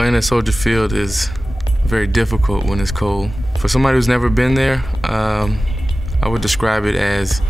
Playing at Soldier Field is very difficult when it's cold. For somebody who's never been there, um, I would describe it as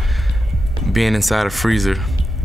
being inside a freezer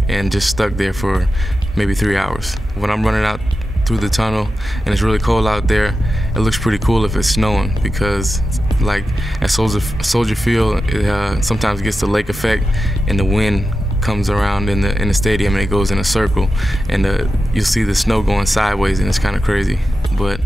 and just stuck there for maybe three hours. When I'm running out through the tunnel and it's really cold out there, it looks pretty cool if it's snowing because like at Soldier, Soldier Field, it uh, sometimes gets the lake effect and the wind comes around in the in the stadium and it goes in a circle and the, you'll see the snow going sideways and it's kind of crazy. But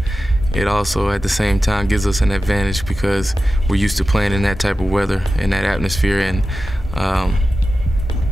it also at the same time gives us an advantage because we're used to playing in that type of weather and that atmosphere and um,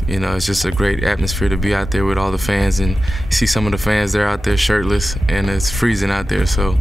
you know, it's just a great atmosphere to be out there with all the fans, and see some of the fans they're out there shirtless, and it's freezing out there. So,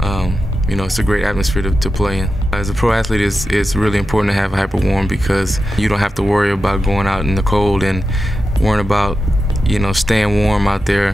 um, you know, it's a great atmosphere to, to, play in. As a pro athlete, it's, it's really important to have Hyperwarm because you don't have to worry about going out in the cold and worrying about you know, staying warm out there,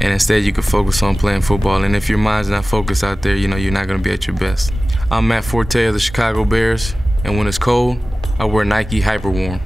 and instead you can focus on playing football. And if your mind's not focused out there, you know, you're not going to be at your best. I'm Matt Forte of the Chicago Bears, and when it's cold, I wear Nike Hyperwarm.